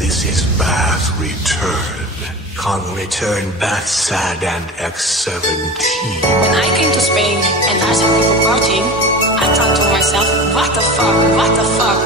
This is Bath Return. Can't return Bath Sad and X17. When I came to Spain and I saw people partying, I thought to myself, what the fuck, what the fuck?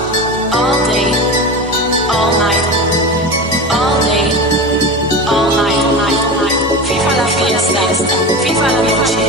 All day, all night, all day, all night, all night, all night. La fiesta, viva la noche,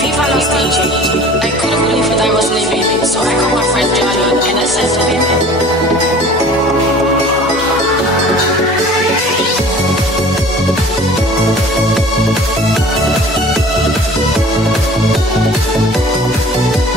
viva los DJ.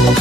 Giật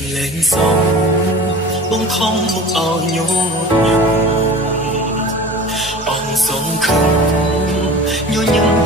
lên sông bông không một ao nhô nhung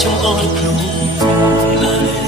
ចាំអូនខ្លួនឡើយ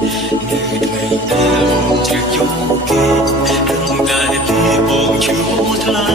នៅថ្ងៃដែលបងជឿយកគេក្នុងកាយពីបងជួថ្លៃ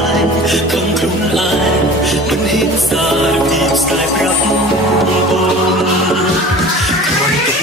ខំខ្លួនឡើយមិនហ៊ានសារពីស្ដាយប្រាប់បងខ្លួនទៅ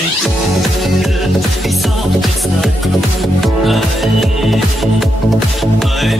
ពីសោះស្ដាយខ្លួនឡើយ Bye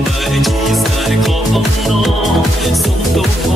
bye, G-Style, call on, no. Song don't go.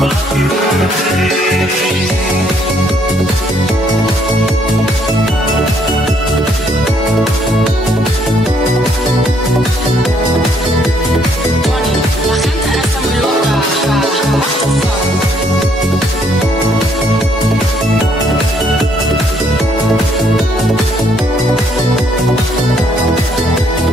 Vừa ba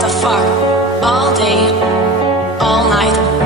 the fuck? All day, all night,